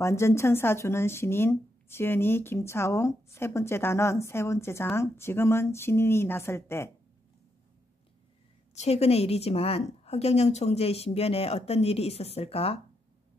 완전 천사 주는 신인, 지은이, 김차홍, 세 번째 단원, 세 번째 장, 지금은 신인이 나설 때. 최근의 일이지만 허경영 총재의 신변에 어떤 일이 있었을까?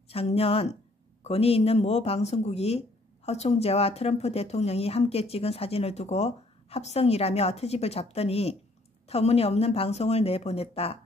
작년 권위 있는 모 방송국이 허 총재와 트럼프 대통령이 함께 찍은 사진을 두고 합성이라며 트집을 잡더니 터무니없는 방송을 내보냈다.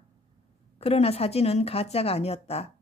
그러나 사진은 가짜가 아니었다.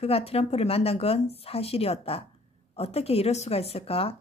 그가 트럼프를 만난 건 사실이었다. 어떻게 이럴 수가 있을까?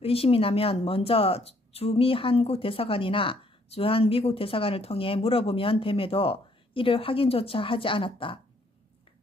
의심이 나면 먼저 주미 한국 대사관이나 주한 미국 대사관을 통해 물어보면 됨에도 이를 확인조차 하지 않았다.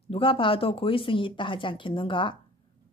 누가 봐도 고의성이 있다 하지 않겠는가?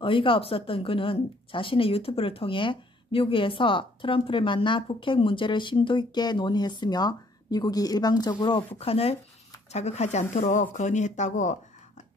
어이가 없었던 그는 자신의 유튜브를 통해 미국에서 트럼프를 만나 북핵 문제를 심도 있게 논의했으며 미국이 일방적으로 북한을 자극하지 않도록 건의했다고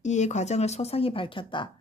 이 과정을 소상히 밝혔다.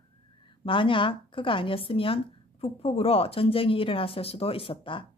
만약 그가 아니었으면 북폭으로 전쟁이 일어났을 수도 있었다.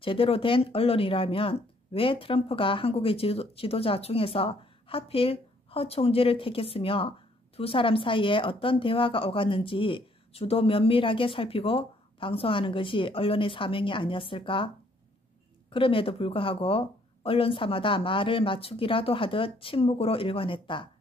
제대로 된 언론이라면 왜 트럼프가 한국의 지도, 자 중에서 하필 허 총재를 택했으며 두 사람 사이에 어떤 대화가 오갔는지 주도 면밀하게 살피고 방송하는 것이 언론의 사명이 아니었을까? 그럼에도 불구하고 언론사마다 말을 맞추기라도 하듯 침묵으로 일관했다.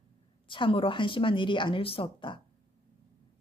참으로 한심한 일이 아닐 수 없다.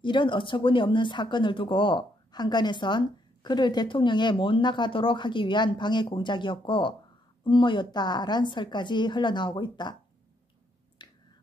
이런 어처구니 없는 사건을 두고 한간에선 그를 대통령에 못 나가도록 하기 위한 방해 공작이었고 음모였다란 설까지 흘러나오고 있다.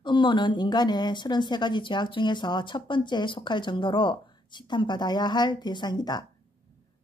음모는 인간의 33가지 죄악 중에서 첫 번째에 속할 정도로 시탄받아야 할 대상이다.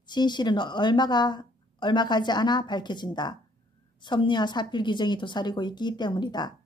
진실은 얼마가 얼마 가지 않아 밝혀진다. 섭리와 사필 규정이 도사리고 있기 때문이다.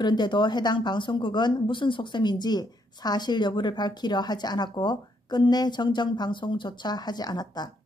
그런데도 해당 방송국은 무슨 속셈인지 사실 여부를 밝히려 하지 않았고 끝내 정정 방송조차 하지 않았다.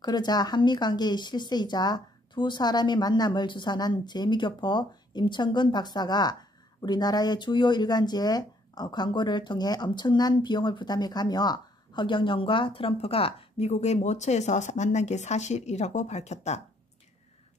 그러자 한미 관계의 실세이자 두 사람의 만남을 주산한 재미교포 임천근 박사가 우리나라의 주요 일간지의 어, 광고를 통해 엄청난 비용을 부담해 가며 허경영과 트럼프가 미국의 모처에서 만난 게 사실이라고 밝혔다.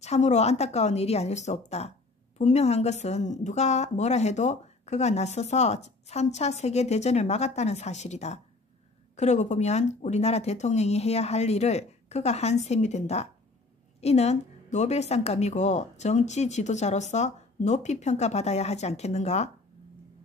참으로 안타까운 일이 아닐 수 없다. 분명한 것은 누가 뭐라 해도 그가 나서서 3차 세계대전을 막았다는 사실이다. 그러고 보면 우리나라 대통령이 해야 할 일을 그가 한 셈이 된다. 이는 노벨상감이고 정치 지도자로서 높이 평가받아야 하지 않겠는가?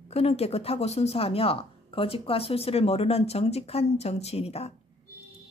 그는 깨끗하고 순수하며 거짓과 술수를 모르는 정직한 정치인이다.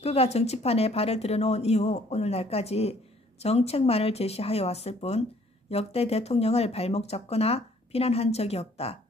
그가 정치판에 발을 들여놓은 이후 오늘날까지 정책만을 제시하여 왔을 뿐 역대 대통령을 발목 잡거나 비난한 적이 없다.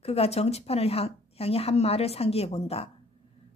그가 정치판을 향, 향해 한 말을 상기해 본다.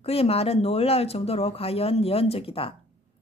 그의 말은 놀라울 정도로 과연 예언적이다.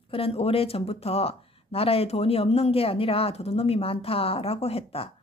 그는 오래 전부터 나라에 돈이 없는 게 아니라 도둑놈이 많다라고 했다.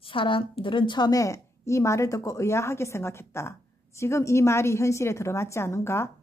사람들은 처음에 이 말을 듣고 의아하게 생각했다. 지금 이 말이 현실에 들어맞지 않은가?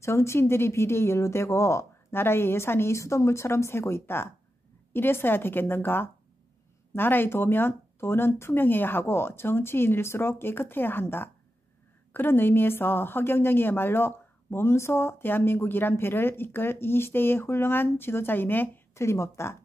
정치인들이 비리에 연루되고 나라의 예산이 수돗물처럼 새고 있다. 이래서야 되겠는가? 나라의 도면, 돈은 투명해야 하고 정치인일수록 깨끗해야 한다. 그런 의미에서 허경영이야말로 몸소 대한민국이란 배를 이끌 이 시대의 훌륭한 지도자임에 틀림없다.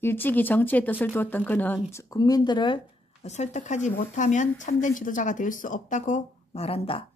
일찍이 정치의 뜻을 두었던 그는 국민들을 설득하지 못하면 참된 지도자가 될 수 없다고 말한다.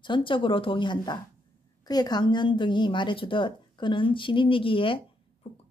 전적으로 동의한다. 그의 강연 등이 말해주듯 그는 신인이기에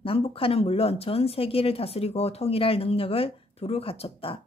남북한은 물론 전 세계를 다스리고 통일할 능력을 두루 갖췄다.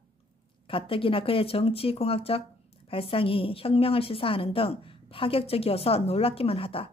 가뜩이나 그의 정치공학적 발상이 혁명을 시사하는 등 파격적이어서 놀랍기만 하다.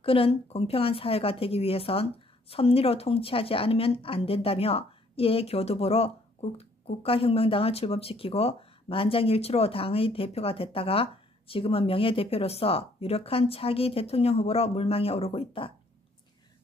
그는 공평한 사회가 되기 위해선 섭리로 통치하지 않으면 안 된다며 이에 교두보로 국가혁명당을 출범시키고 만장일치로 당의 대표가 됐다가 지금은 명예대표로서 유력한 차기 대통령 후보로 물망에 오르고 있다.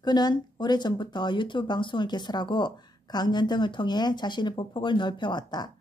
그는 오래전부터 유튜브 방송을 개설하고 강연 등을 통해 자신의 보폭을 넓혀왔다.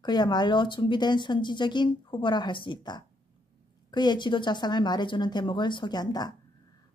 그야말로 준비된 선지적인 후보라 할 수 있다. 그의 지도자상을 말해주는 대목을 소개한다.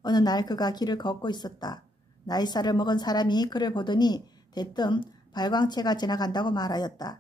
어느 날 그가 길을 걷고 있었다. 나이살을 먹은 사람이 그를 보더니 대뜸 발광체가 지나간다고 말하였다.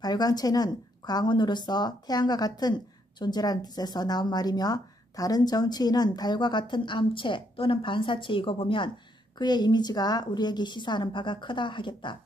발광체는 광원으로서 태양과 같은 존재라는 뜻에서 나온 말이며 다른 정치인은 달과 같은 암체 또는 반사체이고 보면 그의 이미지가 우리에게 시사하는 바가 크다 하겠다.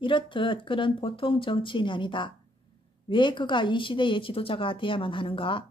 이렇듯 그는 보통 정치인이 아니다. 왜 그가 이 시대의 지도자가 돼야만 하는가?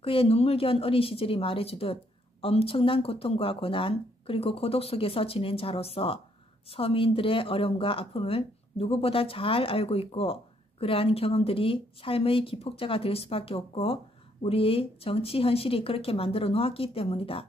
그의 눈물겨운 어린 시절이 말해주듯 엄청난 고통과 고난 그리고 고독 속에서 지낸 자로서 서민들의 어려움과 아픔을 누구보다 잘 알고 있고 그러한 경험들이 삶의 기폭자가 될 수밖에 없고 우리 정치 현실이 그렇게 만들어 놓았기 때문이다.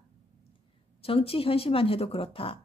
정치 현실만 해도 그렇다.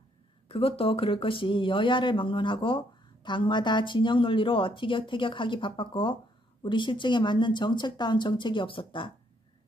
그것도 그럴 것이 여야를 막론하고 당마다 진영 논리로 티격태격하기 바빴고 우리 실정에 맞는 정책다운 정책이 없었다.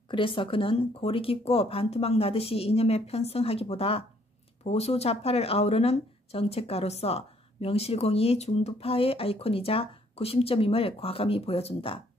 그래서 그는 골이 깊고 반투막 나듯이 이념에 편성하기보다 보수 좌파를 아우르는 정책가로서 명실공히 중도파의 아이콘이자 구심점임을 과감히 보여준다.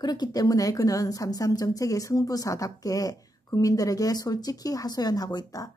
그렇기 때문에 그는 삼삼 정책의 승부사답게 국민들에게 솔직히 하소연하고 있다.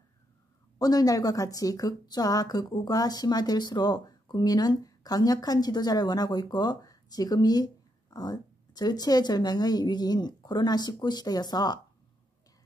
오늘날과 같이 극좌 극우가 심화될수록 국민은 강력한 지도자를 원하고 있고 지금이 어, 절체절명의 위기인 코로나19 시대여서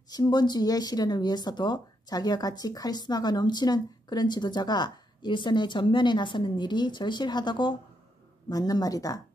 신본주의의 실현을 위해서도 자기와 같이 카리스마가 넘치는 그런 지도자가 일선의 전면에 나서는 일이 절실하다고 맞는 말이다.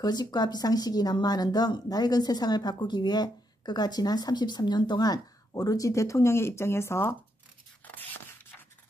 거짓과 비상식이 난무하는 등 낡은 세상을 바꾸기 위해 그가 지난 33년 동안 오로지 대통령의 입장에서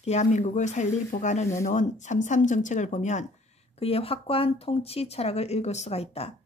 대한민국을 살릴 보관을 내놓은 삼삼 정책을 보면 그의 확고한 통치 철학을 읽을 수가 있다.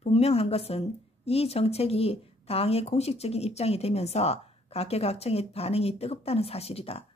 분명한 것은 이 정책이 당의 공식적인 입장이 되면서 각계각층의 반응이 뜨겁다는 사실이다.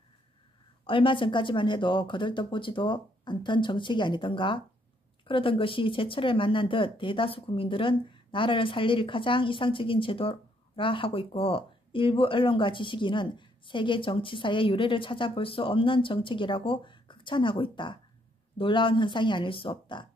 얼마 전까지만 해도 거들떠 보지도 않던 정책이 아니던가. 그러던 것이 제철을 만난 듯 대다수 국민들은 나라를 살릴 가장 이상적인 제도라 하고 있고 일부 언론과 지식인은 세계 정치사의 유래를 찾아볼 수 없는 정책이라고 극찬하고 있다. 놀라운 현상이 아닐 수 없다.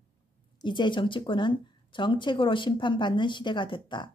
이제 정치권은 정책으로 심판받는 시대가 됐다.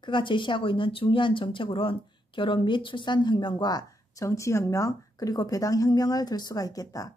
그가 제시하고 있는 중요한 정책으론 결혼 및 출산혁명과 정치혁명 그리고 배당혁명을 들 수가 있겠다.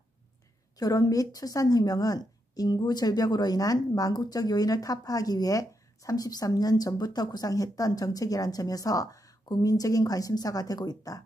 결혼 및 출산혁명은 인구 절벽으로 인한 만국적 요인을 타파하기 위해 33년 전부터 구상했던 정책이란 점에서 국민적인 관심사가 되고 있다.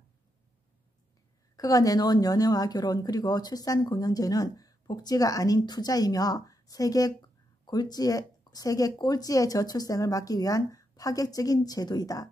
그가 내놓은 연애와 결혼 그리고 출산 공영제는 복지가 아닌 투자이며 세계 골지에 세계 꼴찌의 저출생을 막기 위한 파격적인 제도이다.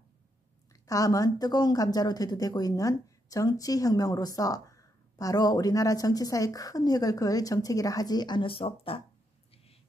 다음은 뜨거운 감자로 대두되고 있는 정치혁명으로서 바로 우리나라 정치사에 큰 획을 그을 정책이라 하지 않을 수 없다.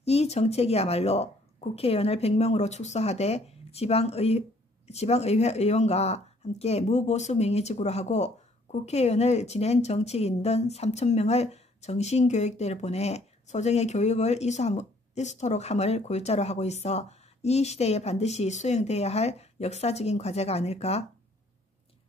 이 정책이야말로 국회의원을 100명으로 축소하되 지방의, 지방의회 의원과 함께 무보수 명예직으로 하고 국회의원을 지낸 정치인 등 3천명을 정신교육대를 보내 소정의 교육을 이수함, 이수토록 함을 골자로 하고 있어 이 시대에 반드시 수행되어야 할 역사적인 과제가 아닐까?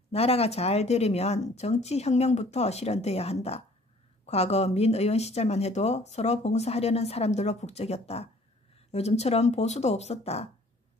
나라가 잘 되려면 정치혁명부터 실현돼야 한다. 과거 민 의원 시절만 해도 서로 봉사하려는 사람들로 북적였다. 요즘처럼 보수도 없었다.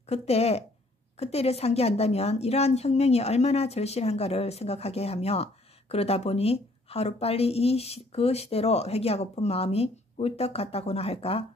그때 그때를 상기한다면 이러한 혁명이 얼마나 절실한가를 생각하게 하며 그러다 보니 하루빨리 이 그 시대로 회귀하고픈 마음이 꿀떡 같다고나 할까?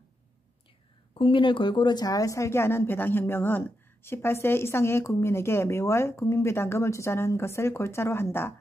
국민을 골고루 잘 살게 하는 배당혁명은 18세 이상의 국민에게 매월 국민배당금을 주자는 것을 골자로 한다.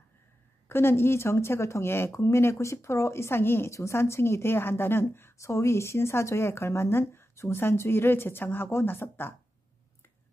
그는 이 정책을 통해 국민의 90% 이상이 중산층이 되어야 한다는 소위 신사조에 걸맞는 중산주의를 제창하고 나섰다.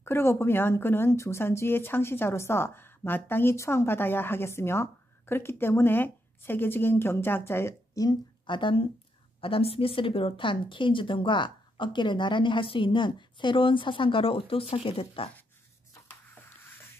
그러고 보면 그는 중산주의의 창시자로서 마땅히 추앙받아야 하겠으며 그렇기 때문에 세계적인 경제학자인 아담, 아담 스미스를 비롯한 케인즈 등과 어깨를 나란히 할 수 있는 새로운 사상가로 우뚝 서게 됐다.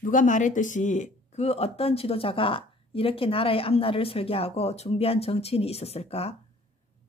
누가 말했듯이 그 어떤 지도자가 이렇게 나라의 앞날을 설계하고 준비한 정치인이 있었을까?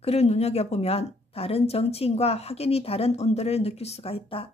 그를 눈여겨보면 다른 정치인과 확연히 다른 온도를 느낄 수가 있다.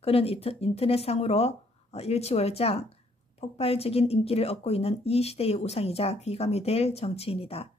그는 인터넷상으로 어, 일치월장 폭발적인 인기를 얻고 있는 이 시대의 우상이자 귀감이 될 정치인이다.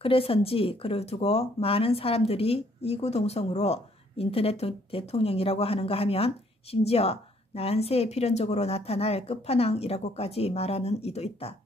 그래서인지 그를 두고 많은 사람들이 이구동성으로 인터넷 대통령이라고 하는가 하면 심지어 난세에 필연적으로 나타날 끝판왕이라고까지 말하는 이도 있다.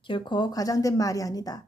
결코 과장된 말이 아니다.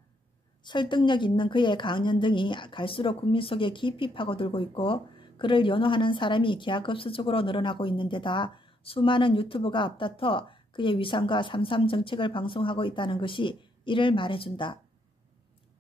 설득력 있는 그의 강연 등이 갈수록 국민 속에 깊이 파고들고 있고 그를 연호하는 사람이 기하급수적으로 늘어나고 있는데다 수많은 유튜브가 앞다퉈 그의 위상과 삼삼 정책을 방송하고 있다는 것이 이를 말해준다.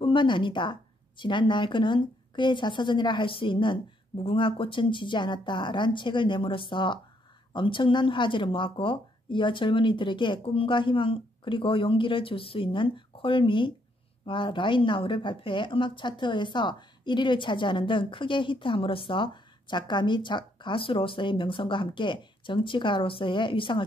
뿐만 아니다. 지난날 그는 그의 자서전이라 할 수 있는 무궁화 꽃은 지지 않았다 란 책을 내므로써 엄청난 화제를 모았고 이어 젊은이들에게 꿈과 희망 그리고 용기를 줄 수 있는 콜미와 라인나우를 발표해 음악 차트에서 1위를 차지하는 등 크게 히트함으로써 작가 및 가수로서의 명성과 함께 정치가로서의 위상을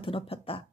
드높였다.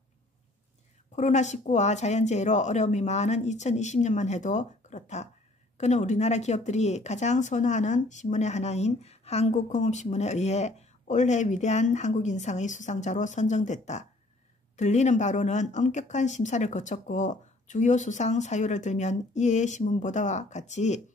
코로나19와 자연재해로 어려움이 많은 2020년만 해도 그렇다. 그는 우리나라 기업들이 가장 선호하는 신문의 하나인 한국공업신문에 의해 올해 위대한 한국인상의 수상자로 선정됐다. 들리는 바로는 엄격한 심사를 거쳤고 주요 수상 사유를 들면 이에 신문보다와 같이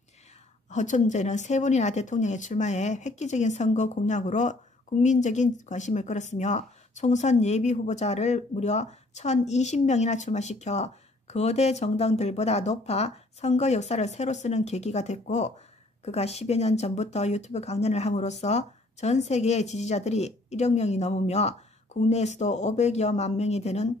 허천재는 세 번이나 대통령에 출마해 획기적인 선거 공약으로 국민적인 관심을 끌었으며 총선 예비 후보자를 무려 1020명이나 출마시켜 거대 정당들보다 높아 선거 역사를 새로 쓰는 계기가 됐고 그가 10여 년 전부터 유튜브 강연을 함으로써 전 세계의 지지자들이 1억 명이 넘으며 국내에서도 500여만 명이 되는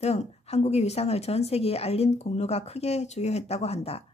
등 한국의 위상을 전 세계에 알린 공로가 크게 주요했다고 한다.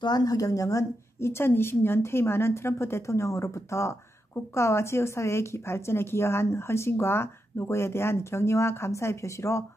또한 허경영은 2020년 퇴임하는 트럼프 대통령으로부터 국가와 지역사회의 발전에 기여한 헌신과 노고에 대한 경의와 감사의 표시로 어,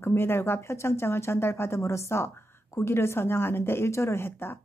금메달과 표창장을 전달받음으로써 국위를 선양하는 데 일조를 했다.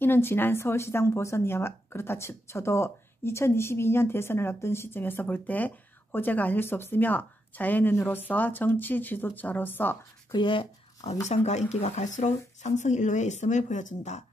이는 지난 서울시장 보선이 그렇다 쳐도 2022년 대선을 앞둔 시점에서 볼 때 호재가 아닐 수 없으며 자연인으로서 정치 지도자로서 그의 어, 위상과 인기가 갈수록 상승 일로에 있음을 보여준다.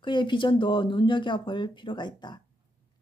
그의 비전도 눈여겨볼 필요가 있다.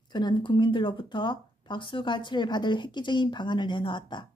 그는 국민들로부터 박수 가치를 받을 획기적인 방안을 내놓았다.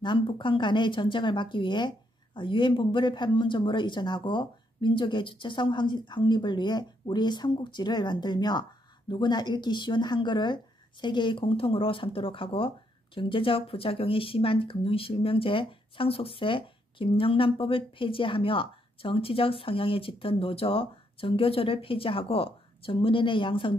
남북한 간의 전쟁을 막기 위해 어, 유엔 본부를 판문점으로 이전하고 민족의 주체성 확립을 위해 우리 삼국지를 만들며 누구나 읽기 쉬운 한글을 세계의 공통으로 삼도록 하고 경제적 부작용이 심한 금융실명제, 상속세, 김영란법을 폐지하며 정치적 성향에 짙은 노조, 정교조를 폐지하고 전문인의 양성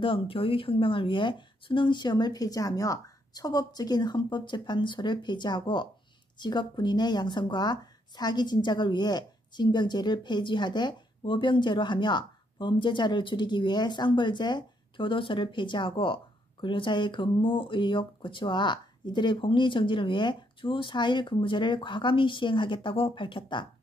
등 교육혁명을 위해 수능시험을 폐지하며 초법적인 헌법재판소를 폐지하고 직업 군인의 양성과 사기 진작을 위해 징병제를 폐지하되 모병제로 하며 범죄자를 줄이기 위해 쌍벌제 교도소를 폐지하고 근로자의 근무 의욕 고치와 이들의 복리 정진을 위해 주 4일 근무제를 과감히 시행하겠다고 밝혔다.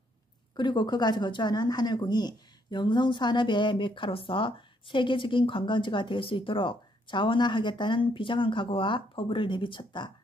그리고 그가 거주하는 하늘궁이 영성산업의 메카로서 세계적인 관광지가 될 수 있도록 자원화하겠다는 비장한 각오와 포부를 내비쳤다.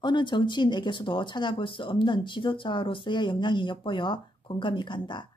어느 정치인에게서도 찾아볼 수 없는 지도자로서의 역량이 엿보여 공감이 간다.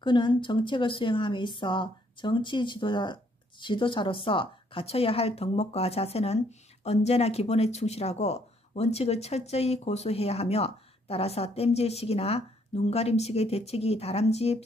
그는 정책을 수행함에 있어 정치 지도자, 지도자로서 갖춰야 할 덕목과 자세는 언제나 기본에 충실하고 원칙을 철저히 고수해야 하며 따라서 땜질식이나 눈가림식의 대책이 다람쥐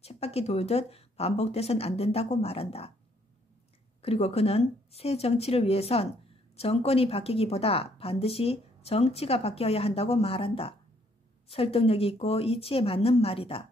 쳇바퀴 돌듯 반복돼선 안 된다고 말한다. 그리고 그는 새 정치를 위해선 정권이 바뀌기보다 반드시 정치가 바뀌어야 한다고 말한다. 설득력이 있고 이치에 맞는 말이다.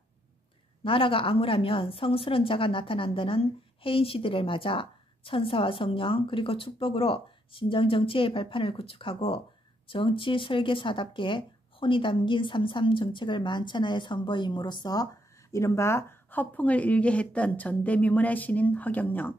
나라가 암울하면 성스러운 자가 나타난다는 해인 시대를 맞아 천사와 성령 그리고 축복으로 신정정치의 발판을 구축하고 정치 설계사답게 혼이 담긴 삼삼 정책을 만천하에 선보임으로써 이른바 허풍을 일게 했던 전대미문의 신인 허경영.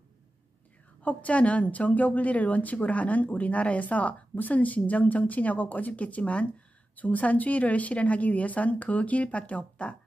혹자는 정교 분리를 원칙으로 하는 우리나라에서 무슨 신정 정치냐고 꼬집겠지만 중산주의를 실현하기 위해선 그 길밖에 없다.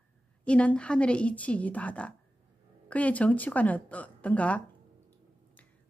이는 하늘의 이치이기도 하다. 그의 정치관은 어떤가?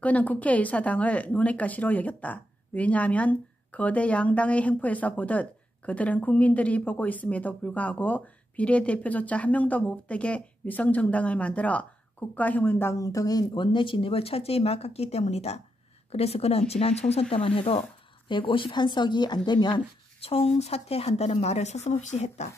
그는 국회의사당을 눈의 가시로 여겼다. 왜냐하면 거대 양당의 행포에서 보듯 그들은 국민들이 보고 있음에도 불구하고 비례대표조차 한 명도 못 되게 위성정당을 만들어 국가혁명당 등의 원내 진입을 철저히 막았기 때문이다. 그래서 그는 지난 총선 때만 해도 151석이 안 되면 총 사퇴한다는 말을 서슴없이 했다.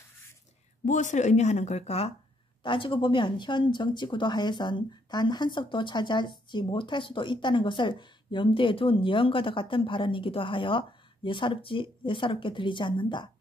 무엇을 의미하는 걸까? 따지고 보면 현 정치 구도 하에선 단 한 석도 차지하지 못할 수도 있다는 것을 염두에 둔 예언과도 같은 발언이기도 하여 예사롭지, 예사롭게 들리지 않는다.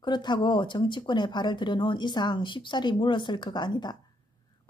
그렇다고 정치권에 발을 들여놓은 이상 쉽사리 물러설 그가 아니다.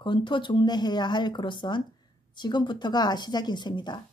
건토 중내해야 할 그로선 지금부터가 시작인 셈이다.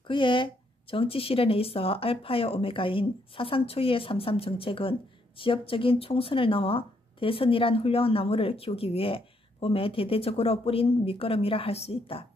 그의 정치 실현에 있어 알파의 오메가인 사상 초유의 삼삼 정책은 지역적인 총선을 넘어 대선이란 훌륭한 나무를 키우기 위해 봄에 대대적으로 뿌린 밑거름이라 할 수 있다.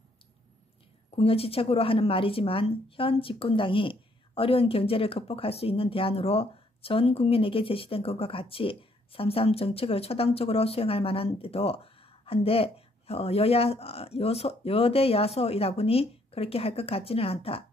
궁여지책으로 하는 말이지만 현 집권당이 어려운 경제를 극복할 수 있는 대안으로 전 국민에게 제시된 것과 같이 삼삼 정책을 초당적으로 수행할 만한데도 한데 어, 여야 어, 여소, 여대 야소이다 보니 그렇게 할 것 같지는 않다.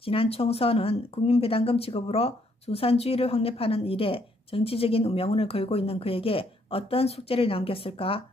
지난 총선은 국민배당금 지급으로 중산주의를 확립하는 일에 정치적인 명운을 걸고 있는 그에게 어떤 숙제를 남겼을까?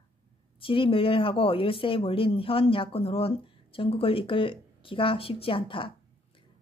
질이 멸렬하고 열세에 몰린 현 야권으론 전국을 이끌 기가 쉽지 않다.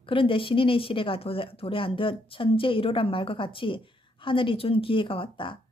그런데 신인의 시대가 도래한 듯 천재 1호란 말과 같이 하늘이 준 기회가 왔다.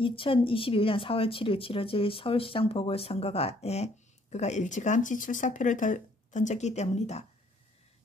2021년 4월 7일 치러질 서울시장 보궐선거가에 그가 일찌감치 출사표를 던졌기 때문이다.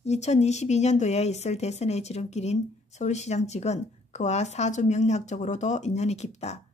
2022년도에 있을 대선의 지름길인 서울시장직은 그와 사주 명리학적으로도 인연이 깊다.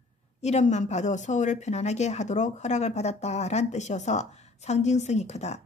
이름만 봐도 서울을 편안하게 하도록 허락을 받았다란 뜻이어서 상징성이 크다.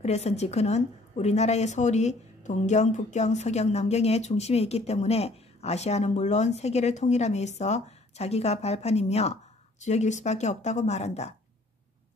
그래서인지 그는 우리나라의 서울이 동경, 북경, 서경, 남경의 중심에 있기 때문에 아시아는 물론 세계를 통일함에 있어 자기가 발판이며 주역일 수밖에 없다고 말한다.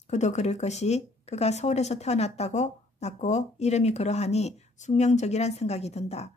그도 그럴 것이 그가 서울에서 태어났다고 낳고 이름이 그러하니 숙명적이란 생각이 든다.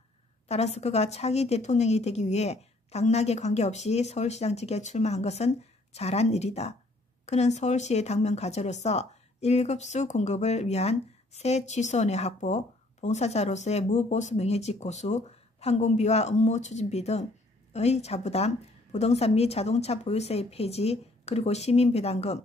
따라서 그가 차기 대통령이 되기 위해 당락에 관계없이 서울시장직에 출마한 것은 잘한 일이다. 그는 서울시의 당면 가저로서 1급수 공급을 위한 새 취소원의 확보, 봉사자로서의 무보수 명예직 고수, 판공비와 업무 추진비 등의 자부담, 부동산 및 자동차 보유세의 폐지, 그리고 시민배당금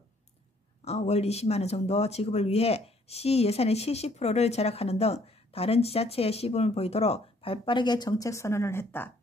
어, 월 20만원 정도 지급을 위해 시 예산의 70%를 절약하는 등 다른 지자체의 시범을 보이도록 발빠르게 정책 선언을 했다.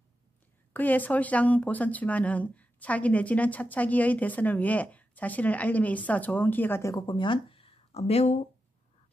그의 서울시장 보선 출마는 차기 내지는 차차기의 대선을 위해 자신을 알림에 있어 좋은 기회가 되고 보면 어, 매우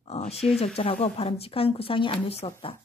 어, 시의적절하고 바람직한 구상이 아닐 수 없다.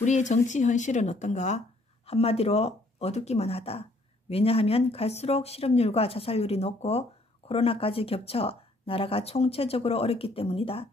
우리의 정치 현실은 어떤가? 한마디로 어둡기만 하다. 왜냐하면 갈수록 실업률과 자살률이 높고 코로나까지 겹쳐 나라가 총체적으로 어렵기 때문이다.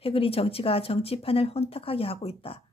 패거리 정치가 정치판을 혼탁하게 하고 있다.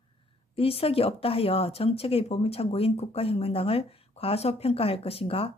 의석이 없다 하여 정책의 보물창고인 국가혁명당을 과소평가할 것인가?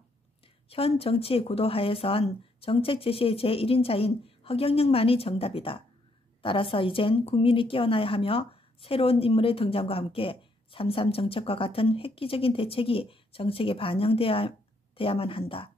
현 정치의 구도 하에선 정책 제시의 제1인자인 허경영만이 정답이다. 따라서 이젠 국민이 깨어나야 하며 새로운 인물의 등장과 함께 삼삼 정책과 같은 획기적인 대책이 정책에 반영되어야만 한다.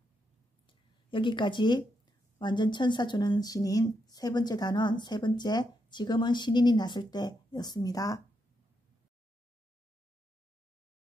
여기까지 완전 천사 주는 신인 세 번째 단원 세 번째 지금은 신인이 났을 때였습니다.